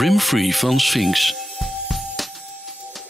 Rimfree van Sphinx.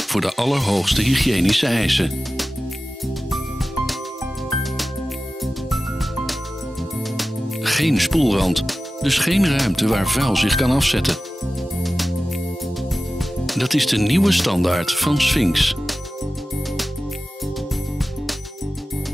Voor de allerhoogste hygiënische eisen. Geen spoelrand, dus geen ruimte waar vuil zich kan afzetten. Dat is de nieuwe standaard van Sphinx.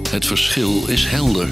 Het verschil is helder.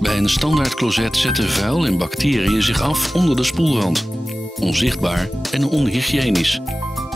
Bij een standaard closet zetten vuil en bacteriën zich af onder de spoelrand. Onzichtbaar en onhygiënisch.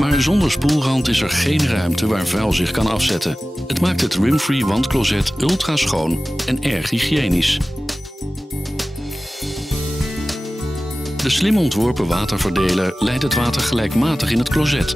Maar zonder spoelrand is er geen ruimte waar vuil zich kan afzetten. Het maakt het rimfree wandcloset ultra schoon en erg hygiënisch. De slim ontworpen waterverdeler leidt het water gelijkmatig in het closet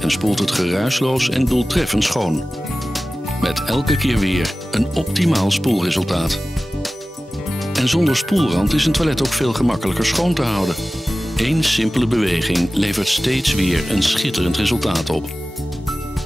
en spoelt het geruisloos en doeltreffend schoon. Met elke keer weer een optimaal spoelresultaat. En zonder spoelrand is een toilet ook veel gemakkelijker schoon te houden. Eén simpele beweging levert steeds weer een schitterend resultaat op.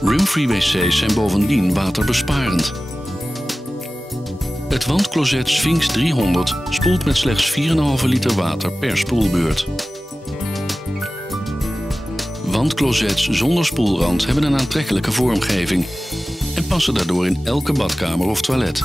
Rimfree wc's zijn bovendien waterbesparend. Het wandcloset Sphinx 300 spoelt met slechts 4,5 liter water per spoelbeurt. Wandclosets zonder spoelrand hebben een aantrekkelijke vormgeving en passen daardoor in elke badkamer of toilet.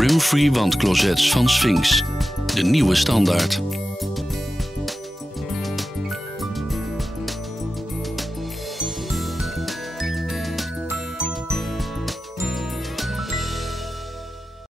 Rimfree wandclosets van Sphinx, de nieuwe standaard.